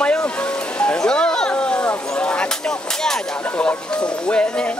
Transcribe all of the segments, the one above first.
Ya jatuh lagi suwe nih.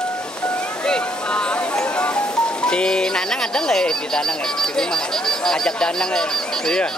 Si Nanang ada nggak ya di Danang ya di rumah ya? Ajak Danang ya. Iya.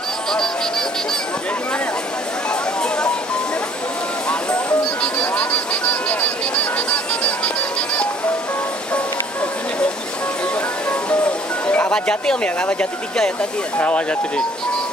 Kawat Jati om ya, Kawat Jati tiga ya tadi ya. Rawa jati di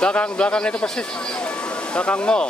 belakang belakang itu persis belakang mall.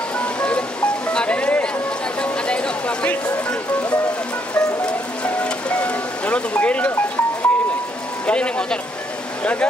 pelapis. Dulu tunggu gini dong. Ini nih motor. Jaga.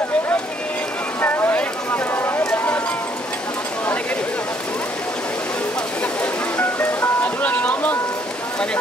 Aduh lagi ngomong. Mana?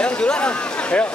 Yang dulu Om. Ayo.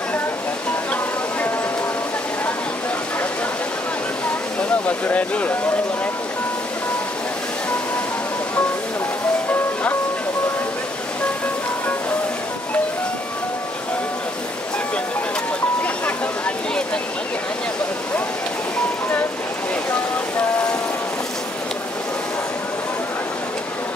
Mana batu dulu.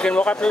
bikin mokat lu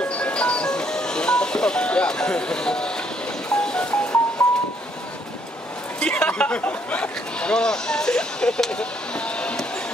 ya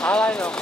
alay dong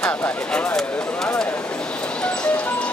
alay alay Alay.